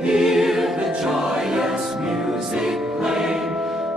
Hear the joyous music play,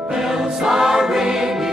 bells are ringing.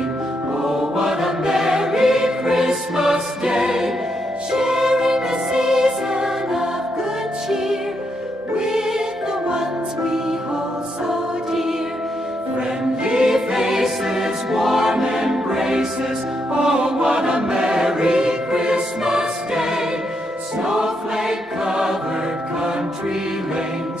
Country lanes,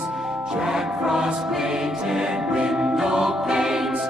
Jack Frost painted window panes,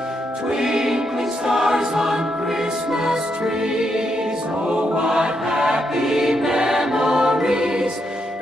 twinkling stars on Christmas trees. Oh, what happy memories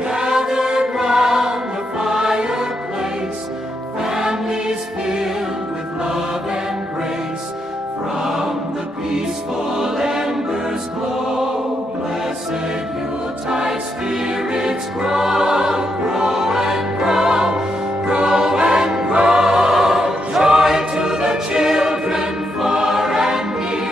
gathered round the fireplace, families filled with love and grace. From the peaceful embers glow, blessed Yuletide spirits grow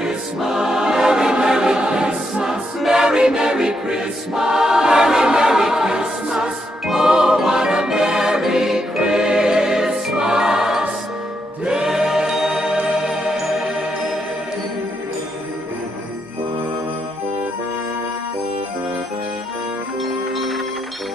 Merry, Merry Christmas, Merry, Merry Christmas, Merry, Merry Christmas. Oh, what a Merry Christmas.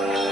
Merry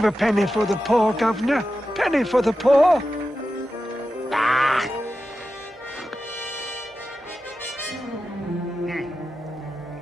Give a penny for the poor, Governor. Penny for the poor.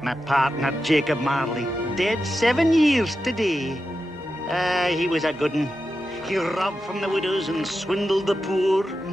My partner, Jacob Marley, dead seven years today. Ah, he was a good un. He robbed from the widows and swindled the poor.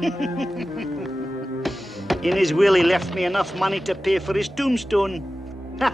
In his will, he left me enough money to pay for his tombstone. Ha!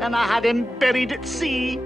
And I had him buried at sea.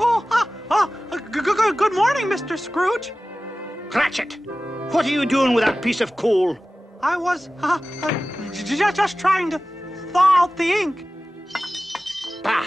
Oh, ah, ah, good morning, Mr. Scrooge. Cratchit, what are you doing with that piece of coal? I was uh, uh, just trying to thaw out the ink. Bah!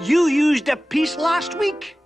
You used a piece last week.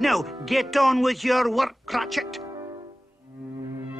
Now, get on with your work, Cratchit.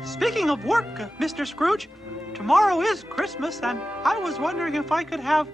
Speaking of work, uh, Mr. Scrooge, tomorrow is Christmas, and I was wondering if I could have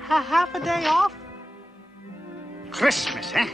ha- half a day off. Christmas, eh?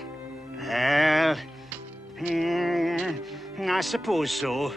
Well, hmm, I suppose so.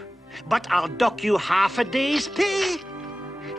But I'll dock you half a day's pay.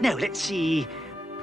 Now, let's see.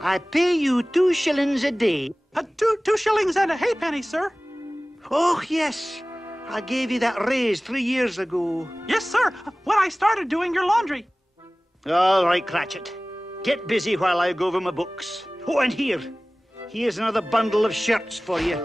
I pay you two shillings a day. Uh, two, two shillings and a halfpenny, sir. Oh, yes. I gave you that raise three years ago. Yes, sir, when I started doing your laundry. All right, Cratchit. Get busy while I go over my books. Oh, and here. Here's another bundle of shirts for you.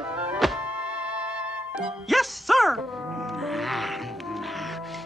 Yes, sir. Mm-hmm.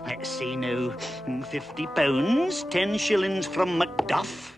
Let's see now. Mm, fifty pounds, ten shillings from Macduff,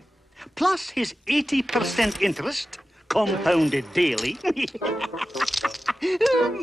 plus his 80% interest, compounded daily.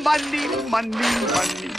money, money, money.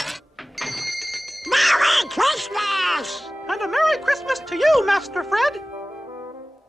Merry Christmas! And a Merry Christmas to you, Master Fred.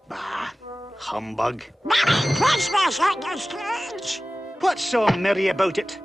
Bah, humbug. Merry Christmas, Uncle Scrooge! What's so merry about it?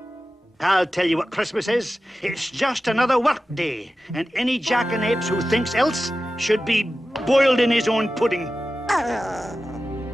I'll tell you what Christmas is. It's just another work day, and any jackanapes who thinks else should be boiled in his own pudding.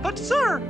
But, sir,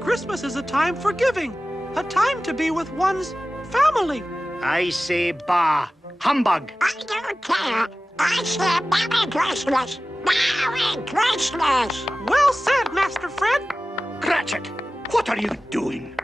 Christmas is a time for giving, a time to be with one's family. I say bah, humbug. I don't care. I say Merry Christmas! Merry Christmas! Well said, Master Fred. Cratchit, what are you doing?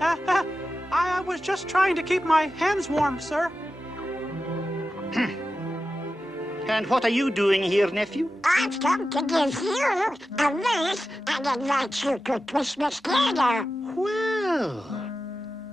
Uh, I was just trying to keep my hands warm, sir. And what are you doing here, nephew? I've come to give you a wreath and invite you to Christmas dinner. Well,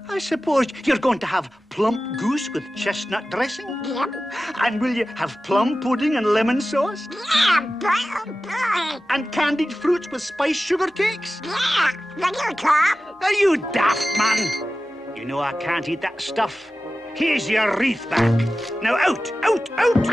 I suppose you're going to have plump goose with chestnut dressing? Yep. And will you have plum pudding and lemon sauce? Yeah, boy, boy. And candied fruits with spiced sugar cakes? Yeah, will you come? Are you daft, man? You know I can't eat that stuff. Here's your wreath back. Now out, out, out!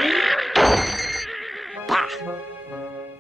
Bah!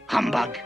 Humbug.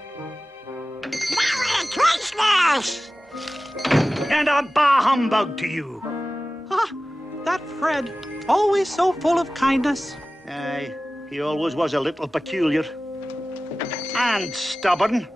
Merry Christmas! And a bah humbug to you. Ah, that Fred, always so full of kindness. Aye, he always was a little peculiar. And stubborn.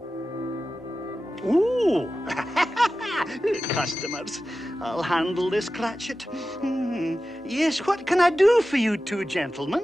Ooh! Customers, I'll handle this Cratchit. Hmm. Yes, what can I do for you two gentlemen?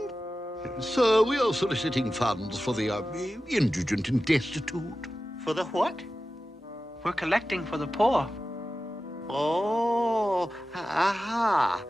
Sir, we are soliciting funds for the uh, indigent and destitute. For the what? We're collecting for the poor. Oh, aha.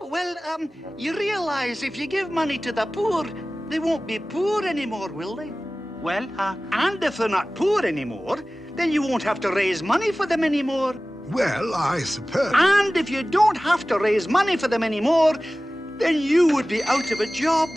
Well, um, you realize if you give money to the poor, they won't be poor anymore, will they? Well, uh, And if they're not poor anymore, then you won't have to raise money for them anymore. Well, I suppose. And if you don't have to raise money for them anymore, then you would be out of a job.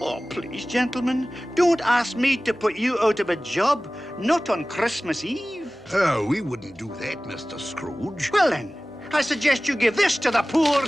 Oh, please, gentlemen, don't ask me to put you out of a job, not on Christmas Eve. Oh, we wouldn't do that, Mr. Scrooge. Well, then, I suggest you give this to the poor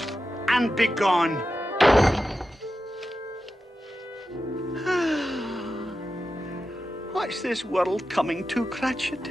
and be gone. What's this world coming to, Cratchit?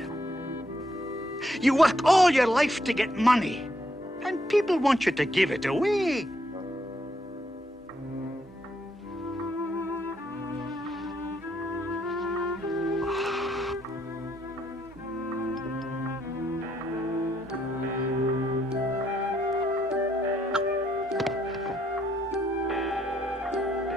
You work all your life to get money, and people want you to give it away.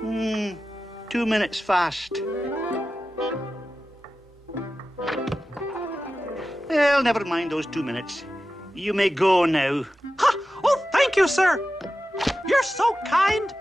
Hmm, two minutes fast. Well, never mind those two minutes. You may go now. ha! Oh, thank you, sir. You're so kind.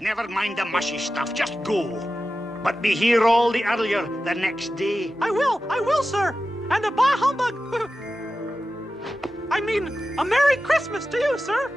Never mind the mushy stuff, just go. But be here all the earlier the next day. I will, I will, sir. And a bah humbug. I mean, a Merry Christmas to you, sir.